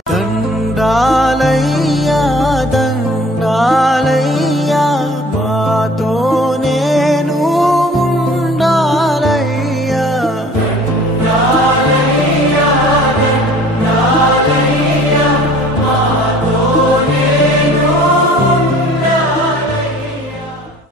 等